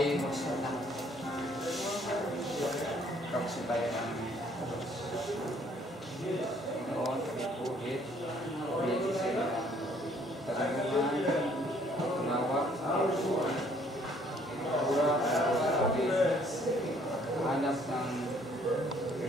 alaihi wasallam.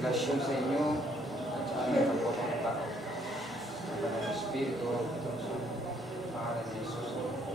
pura-pura sa inyo Jesus.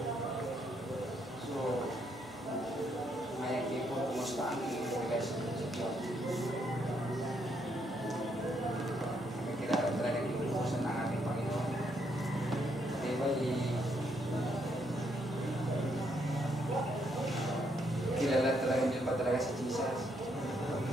Talaga si Jesus?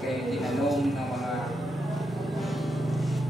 Kayo tinanong ng mga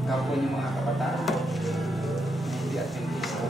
kapwa niyo mga kabataan, hindi at hindi sa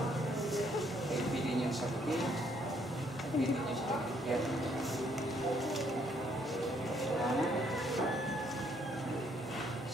kayo pili niyo sa bukid, pili niyo sa bukid.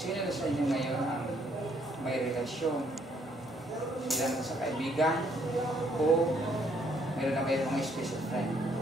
Sino na sa inyo ngayon ang may relasyon bilang sa kaibigan o meron na kayo mga special friend?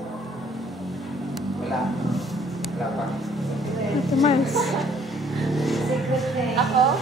Muito mais. Tá Aham.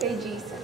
Preguiça.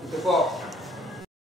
Muito bom.